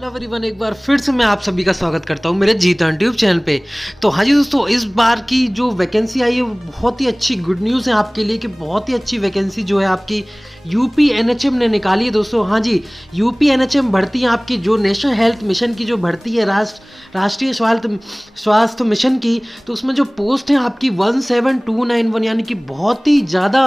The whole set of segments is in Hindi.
हेलो एक बार फिर से मैं आप सभी का स्वागत करता हूँ मेरे जीता ट्यूब चैनल पे। तो हाँ जी दोस्तों, इस बार की जो वैकेंसी आई है, वो बहुत ही अच्छी गुड न्यूज़ है आपके लिए कि बहुत ही अच्छी वैकेंसी जो है आपकी यूपी एनएचएम ने निकाली है दोस्तों। हाँ जी, यूपी एनएचएम भर्ती है आपकी, जो नेशनल हेल्थ मिशन की जो भर्ती है, राष्ट्र, राष्ट्रीय स्वास्थ्य स्वास्थ्य मिशन की तो उसमें जो पोस्ट है आपकी one seven two nine one, यानी कि बहुत ही ज़्यादा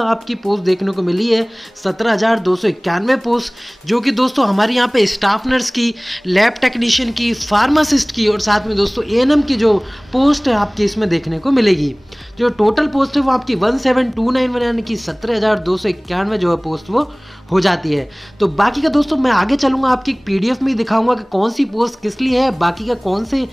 आपकी पोस्ट देखने को मिली है, सत्रह हज़ार दो सौ इक्यानवे पोस्ट, जो कि दोस्तों हमारे यहाँ पे स्टाफ नर्स की, लैब टेक्नीशियन की, फार्मासिस्ट की, और साथ में दोस्तों एएनएम की जो पोस्ट है आपकी इसमें देखने को मिलेगी। जो टोटल पोस्ट है वो आपकी one seven two nine one, यानी कि सत्रह हज़ार दो सौ इक्यानवे जो है पोस्ट वो हो जाती है। तो बाकी का दोस्तों, मैं आगे चलूँगा, आपकी पीडीएफ में दिखाऊँगा कि कौन सी पोस्ट किस लिए है, बाकी का कौन से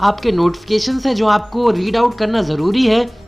आपके नोटिफिकेशन है जो आपको रीड आउट करना ज़रूरी है।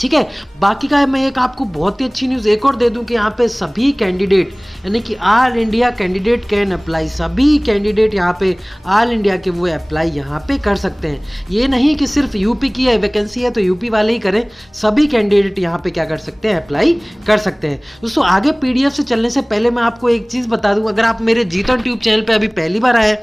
ठीक है? बाकी का है मैं एक आपको बहुत ही अच्छी न्यूज़ एक और दे दूँ कि यहाँ पे सभी कैंडिडेट यानी कि all India candidate can apply सभी कैंडिडेट यहाँ पे आल इंडिया के वो अप्लाई यहाँ पे कर सकते हैं। ये नहीं कि सिर्फ़ यूपी की है वैकेंसी है तो यूपी वाले ही करें। सभी कैंडिडेट यहाँ पे क्या कर सकते हैं अप्लाई कर सकते हैं। दोस्तों, आगे पी से चलने से पहले मैं आपको एक चीज़ बता दूँ। अगर आप मेरे जीतन ट्यूब चैनल पर अभी पहली बार आए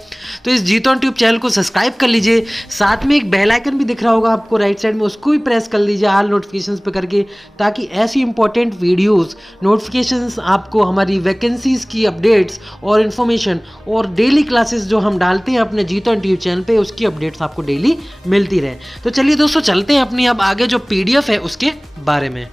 तो इस जीतन ट्यूब चैनल को सब्सक्राइब कर लीजिए। साथ में एक बेलाइकन भी दिख रहा होगा आपको राइट साइड में, उसको भी प्रेस कर लीजिए आल नोटिफिकेशन नोटिफिकेशन पे करके ताकि ऐसी इंपॉर्टेंट वीडियोज़ नोटिफिकेशंस आपको हमारी वैकेंसीज की अपडेट्स और इन्फॉर्मेशन और डेली क्लासेस जो हम डालते हैं अपने जीतो यूट्यूब चैनल पर उसकी अपडेट्स आपको डेली मिलती रहे। तो चलिए दोस्तों, चलते हैं अपनी अब आगे जो पीडीएफ है उसके बारे में।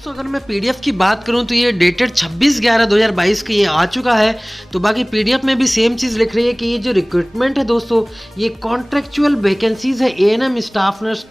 दोस्तों अगर मैं पीडीएफ की बात करूँ तो ये डेटेड 26 ग्यारह 2022 का ये आ चुका है। तो बाकी पीडीएफ में भी सेम चीज़ लिख रही है कि ये जो रिक्रूटमेंट है दोस्तों, ये कॉन्ट्रेक्चुअल वैकेंसीज है ANM staff nurse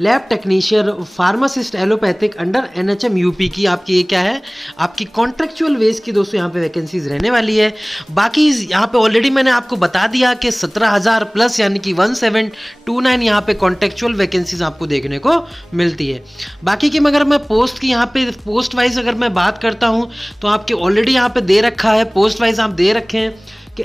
lab technician pharmacist allopathic under NHM UP की। आपकी ये क्या है? आपकी कॉन्ट्रेक्चुअल वेज की दोस्तों यहाँ पर वैकेंसीज रहने वाली है। बाकी यहाँ पर ऑलरेडी मैंने आपको बता दिया कि सत्रह प्लस यानी कि वन सेवन टू नाइन यहाँ पर कॉन्ट्रेक्चुअल वैकेंसीज आपको देखने को मिलती है। बाकी की मगर मैं पोस्ट की यहाँ पे पोस्ट वाइज अगर मैं बात करता हूँ तो आपके ऑलरेडी यहाँ पे दे रखा है पोस्ट वाइज आप दे रखे हैं कि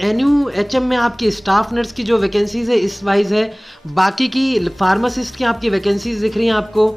एन यू एच एम में आपकी स्टाफ नर्स की जो वैकेंसीज है, इस वाइज है। बाकी की फार्मासिस्ट की आपकी वैकेंसीज दिख रही हैं आपको।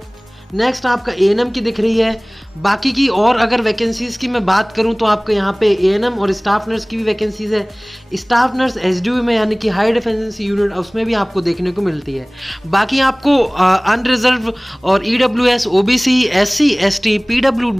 नेक्स्ट आपका ए की दिख रही है। बाकी की और अगर वैकेंसीज़ की मैं बात करूँ तो आपको यहाँ पे ए और स्टाफ नर्स की भी वैकेंसीज़ है। स्टाफ नर्स एस में, यानी कि हाई डिफेंसी यूनिट उसमें भी आपको देखने को मिलती है। बाकी आपको अनरिजर्व और E W S O B C S C S T P W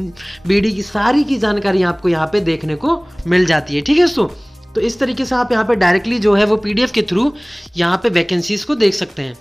B D की सारी की जानकारी आपको यहाँ पे देखने को मिल जाती है। ठीक है दोस्तों? तो इस तरीके से आप यहाँ पे डायरेक्टली जो है वो पीडीएफ के थ्रू यहाँ पे वैकेंसीज़ को देख सकते हैं।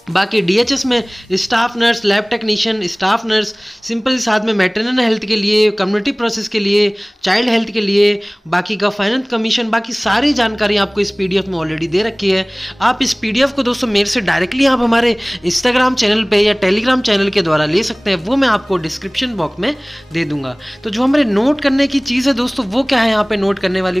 बाकी डीएचएस में staff nurse lab technician staff nurse simple साथ में मेटरनल हेल्थ के लिए कम्युनिटी प्रोसेस के लिए चाइल्ड हेल्थ के लिए, बाकी का फाइनेंस कमीशन बाकी सारी जानकारी आपको इस पीडीएफ में ऑलरेडी दे रखी है। आप इस पीडीएफ को दोस्तों मेरे से डायरेक्टली आप हमारे इंस्टाग्राम चैनल पर या टेलीग्राम चैनल के द्वारा ले सकते हैं, वो मैं आपको डिस्क्रिप्शन बॉक्स में दे दूँगा। तो जो हमारे नोट करने की चीज़ है दोस्तों, वो क्या है यहाँ पे नोट करने वाली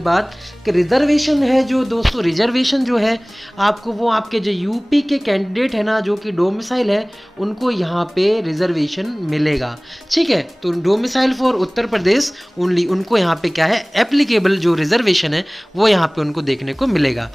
बात? कि रिजर्वेशन है जो दोस्तों रिजर्वेशन जो है, आपको वो आपके जो यूपी के कैंडिडेट है ना जो कि डोमिसाइल है, उनको यहाँ पे रिजर्वेशन मिलेगा। ठीक है तो domicile for Uttar Pradesh only उनको यहाँ पे क्या है एप्लीकेबल जो रिजर्वेशन है, वो यहाँ पे उनको देखने को मिलेगा।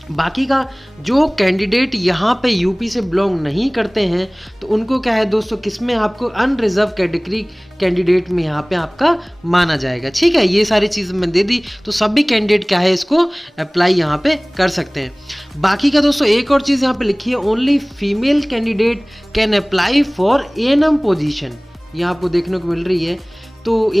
बाकी का जो कैंडिडेट यहाँ पे यूपी से बिलोंग नहीं करते हैं तो उनको क्या है दोस्तों, किसमें आपको अनरिजर्व कैटेगरी कैंडिडेट में यहाँ पे आपका माना जाएगा। ठीक है, ये सारी चीज़ मैं दे दी तो सभी कैंडिडेट क्या है इसको अप्लाई यहाँ पे कर सकते हैं। बाकी का दोस्तों, एक और चीज़ यहाँ पे लिखी है only female candidate can apply for A N M position ये आपको देखने को मिल रही है। तो ए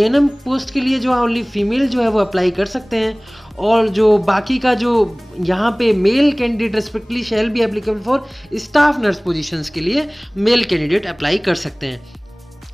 एन एम पोस्ट के लिए जो है ओनली फीमेल जो है वो अप्लाई कर सकते हैं। और जो बाकी का जो यहाँ पे male candidate respectively shall be applicable for staff nurse positions के लिए मेल कैंडिडेट अप्लाई कर सकते हैं।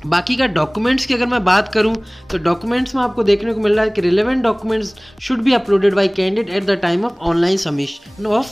बाकी का डॉक्यूमेंट्स की अगर मैं बात करूँ तो डॉक्यूमेंट्स में आपको देखने को मिल रहा है कि relevant documents should be uploaded by candidate at the time of online submission of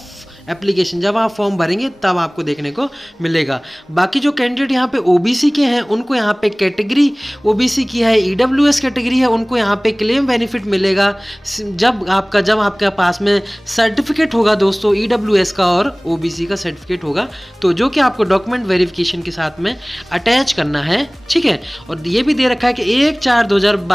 application जब आप फॉर्म भरेंगे, तब आपको देखने को मिलेगा। बाकी जो कैंडिडेट यहाँ पे ओबीसी के हैं, उनको यहाँ पे कैटेगरी ओबीसी की है ईडब्ल्यूएस e कैटेगरी है, उनको यहाँ पे क्लेम बेनिफिट मिलेगा। जब आपका, जब आपके पास में सर्टिफिकेट होगा दोस्तों ईडब्ल्यूएस e का और ओबीसी का सर्टिफिकेट होगा तो जो कि आपको डॉक्यूमेंट वेरिफिकेशन के साथ में अटैच करना है, ठीक है? और ये भी दे रखा है कि एक चार दो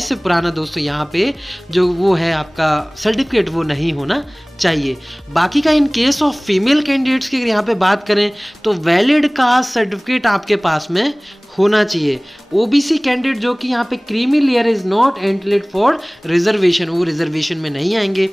से पुराना दोस्तों यहाँ पे जो वो है आपका सर्टिफिकेट वो नहीं होना चाहिए। बाकी का in case of female candidates की अगर यहाँ पे बात करें तो वैलिड कास्ट सर्टिफिकेट आपके पास में होना चाहिए। ओबीसी कैंडिडेट जो कि यहाँ पे creamy layer is not entitled for reservation वो रिजर्वेशन में नहीं आएँगे।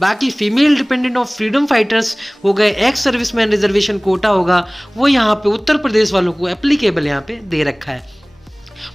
बाकी female dependent of freedom fighters हो गए एक्स सर्विसमैन रिजर्वेशन कोटा होगा, वो यहाँ पे उत्तर प्रदेश वालों को एप्लीकेबल यहाँ पे दे रखा है।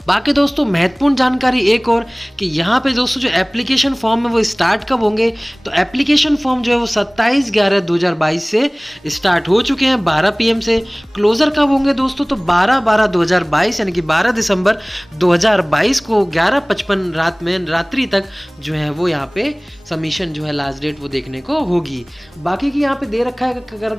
बाकी दोस्तों, महत्वपूर्ण जानकारी एक और कि यहाँ पे दोस्तों जो एप्लीकेशन फॉर्म है वो स्टार्ट कब होंगे? तो एप्लीकेशन फॉर्म जो है वो 27 ग्यारह 2022 से स्टार्ट हो चुके हैं 12 पीएम से। क्लोजर कब होंगे दोस्तों? तो 12 बारह 2022 यानी कि 12 दिसंबर 2022 को ग्यारह पचपन रात में, रात्रि तक जो है वो यहाँ पे सबमिशन जो है लास्ट डेट वो देखने को होगी। बाकी की यहाँ पे दे रखा है अगर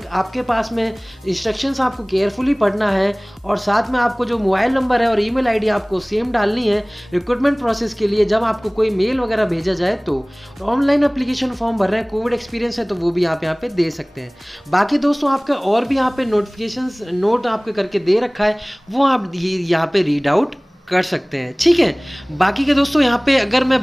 आपके पास में इंस्ट्रक्शंस आपको केयरफुली पढ़ना है और साथ में आपको जो मोबाइल नंबर है और ईमेल आईडी आपको सेम डालनी है रिक्रूटमेंट प्रोसेस के लिए जब आपको कोई मेल वगैरह भेजा जाए तो ऑनलाइन अप्लीकेशन फॉर्म भर रहे हैं कोविड एक्सपीरियंस है तो वो भी आप यहाँ पे दे सकते हैं। बाकी दोस्तों, आपका और भी यहाँ पे नोटिफिकेशन नोट आपके करके दे रखा है, वो आप यहाँ पे रीड आउट कर सकते हैं। ठीक है? बाकी के दोस्तों, यहाँ पे अगर मैं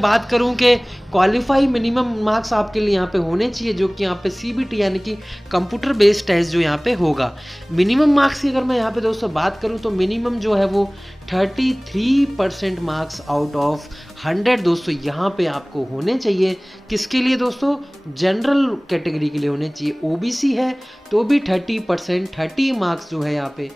बात करूँ कि क्वालिफाई मिनिमम मार्क्स आपके लिए यहाँ पे होने चाहिए, जो कि यहाँ पे सी यानी कि कंप्यूटर बेस्ड टेस्ट जो यहाँ पे होगा। मिनिमम मार्क्स की अगर मैं यहाँ पे दोस्तों बात करूँ तो मिनिमम जो है वो 33 परसेंट मार्क्स आउट ऑफ़ 100 दोस्तों यहाँ पे आपको होने चाहिए। किसके लिए दोस्तों? जनरल कैटेगरी के लिए होने चाहिए। ओबीसी है तो भी 30 परसेंट थर्टी मार्क्स जो है यहाँ पे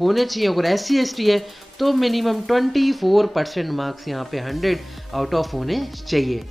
होने चाहिए। अगर एस सी है तो मिनिमम 24 परसेंट मार्क्स यहाँ पे 100 आउट ऑफ़ होने चाहिए।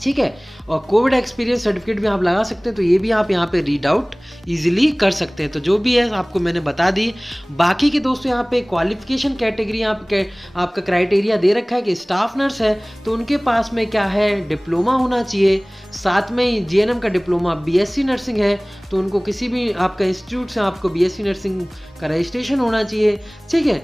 ठीक है? और कोविड एक्सपीरियंस सर्टिफिकेट भी आप लगा सकते हैं तो ये भी आप यहाँ पे रीड आउट ईजिली कर सकते हैं। तो जो भी है, आपको मैंने बता दी। बाकी के दोस्तों, यहाँ पे क्वालिफिकेशन कैटेगरी आप आपका क्राइटेरिया दे रखा है कि स्टाफ नर्स है तो उनके पास में क्या है? डिप्लोमा होना चाहिए। साथ में ही जी का डिप्लोमा बीएससी नर्सिंग है तो उनको किसी भी आपका इंस्टीट्यूट से आपको बीएससी नर्सिंग का रजिस्ट्रेशन होना चाहिए। ठीक है?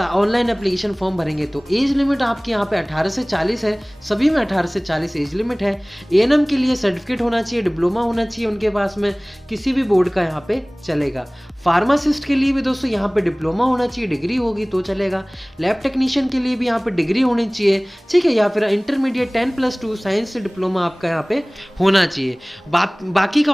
ऑनलाइन एप्लीकेशन फॉर्म भरेंगे तो एज लिमिट आपके यहाँ पे 18 से 40 है। सभी में 18 से 40 एज लिमिट है। ए के लिए सर्टिफिकेट होना चाहिए डिप्लोमा होना चाहिए उनके पास में। किसी भी बोर्ड का यहाँ पे चलेगा। फार्मासिस्ट के लिए भी दोस्तों यहाँ पे डिप्लोमा होना चाहिए डिग्री होगी तो चलेगा। लैब टेक्नीशियन के लिए भी यहाँ पे डिग्री होनी चाहिए ठीक है? या फिर intermediate ten plus two science से डिप्लोमा आपका यहाँ पे होना चाहिए। बा, बाकी का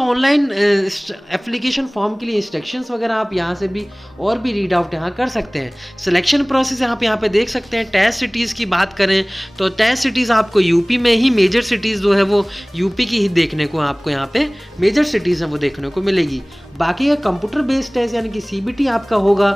ऑनलाइन एप्लीकेशन फॉर्म के लिए इंस्ट्रक्शंस वगैरह आप यहाँ से भी और भी रीड आउट यहाँ कर सकते हैं। सिलेक्शन प्रोसेस आप यहाँ पे देख सकते हैं। टेस्ट सिटीज़ की बात करें तो टेस्ट सिटीज़ आपको यूपी में ही मेजर सिटीज़ जो है वो यूपी की ही देखने को आपको यहाँ पे मेजर सिटीज़ हैं वो देखने को मिलेगी। बाकी का कंप्यूटर बेस्ड टेस्ट यानी कि सीबीटी आपका होगा,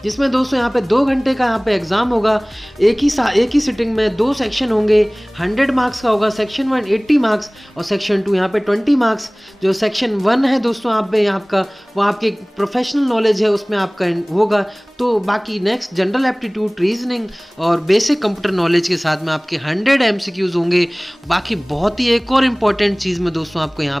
जिसमें दोस्तों यहाँ पे दो घंटे का यहाँ पे एग्ज़ाम होगा, एक ही सा, एक ही सिटिंग में दो सेक्शन होंगे हंड्रेड मार्क्स का होगा सेक्शन वन एट्टी मार्क्स और सेक्शन टू यहाँ पे ट्वेंटी मार्क्स जो सेक्शन वन है दोस्तों आप पे आपका, वो आपकी प्रोफेशनल नॉलेज है, उसमें आपका होगा। तो बाकी नेक्स्ट जनरल एप्टीट्यूड रीजनिंग और बेसिक कंप्यूटर नॉलेज के साथ में आपके हंड्रेड एम होंगे। बाकी बहुत ही एक और इंपॉर्टेंट चीज़ मैं दोस्तों आपको यहाँ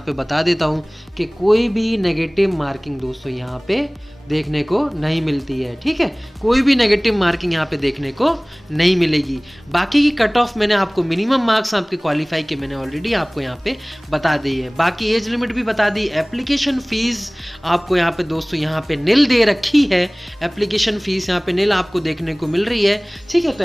पे बता देता हूँ कि कोई भी नेगेटिव मार्किंग दोस्तों यहाँ पे देखने को नहीं मिलती है, ठीक है? कोई भी नेगेटिव मार्किंग यहाँ पे देखने को नहीं मिलेगी। बाकी की कट ऑफ़ मैंने आपको मिनिमम मार्क्स आपके क्वालिफाई के मैंने ऑलरेडी आपको यहाँ पे बता दी है। बाकी एज लिमिट भी बता दी एप्लीकेशन फ़ीस आपको यहाँ पे दोस्तों यहाँ पे नील दे रखी है। एप्लीकेशन फ़ीस यहाँ पे नील आपको देखने को मिल रही है। ठीक है तो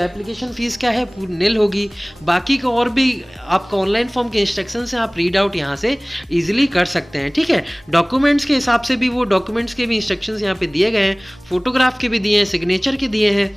एप्लीकेशन फ़ीस क्या है? नील होगी। बाकी का और भी आपका ऑनलाइन फॉर्म के इंस्ट्रक्शन से आप रीड आउट यहाँ से ईजिली कर सकते हैं। ठीक है डॉक्यूमेंट्स के हिसाब से भी वो डॉक्यूमेंट्स के भी इंस्ट्रक्शन यहाँ पे दिए गए हैं फोटोग्राफ के भी दिए हैं सिग्नेचर के दिए हैं।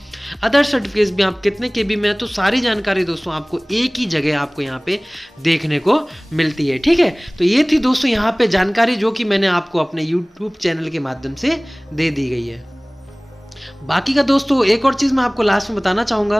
अदर सर्टिफिकेट्स भी आप कितने के भी, में तो सारी जानकारी दोस्तों आपको एक ही जगह आपको यहाँ पे देखने को मिलती है। ठीक है तो ये थी दोस्तों यहाँ पे जानकारी जो कि मैंने आपको अपने यूट्यूब चैनल के माध्यम से दे दी गई है। बाकी का दोस्तों एक और चीज़ मैं आपको लास्ट में बताना चाहूँगा।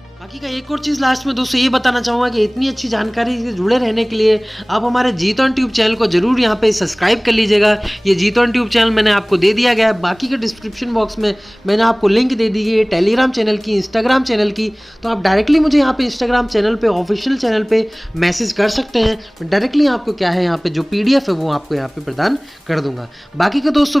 बाकी का एक और चीज़ लास्ट में दोस्तों ये बताना चाहूँगा कि इतनी अच्छी जानकारी से जुड़े रहने के लिए आप हमारे जीत ऑन ट्यूब चैनल को ज़रूर यहाँ पे सब्सक्राइब कर लीजिएगा। ये जीत ऑन ट्यूब चैनल मैंने आपको दे दिया गया है। बाकी के डिस्क्रिप्शन बॉक्स में मैंने आपको लिंक दे दी है टेलीग्राम चैनल की इंस्टाग्राम चैनल की। तो आप डायरेक्टली मुझे यहाँ पर इंस्टाग्राम चैनल पर ऑफिशियल चैनल पर मैसेज कर सकते हैं। डायरेक्टली आपको क्या है यहाँ पर जो पीडीएफ है वो आपको यहाँ पर प्रदान कर दूँगा। बाकी का दोस्तों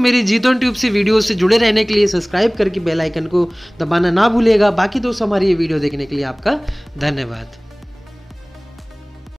मेरी जीत ऑन ट्यूब से वीडियो से जुड़े रहने के लिए सब्सक्राइब करके बेलाइकन को दबाना ना भूलेगा बाकी दोस्तों हमारी ये वीडियो देखने के लिए आपका धन्यवाद।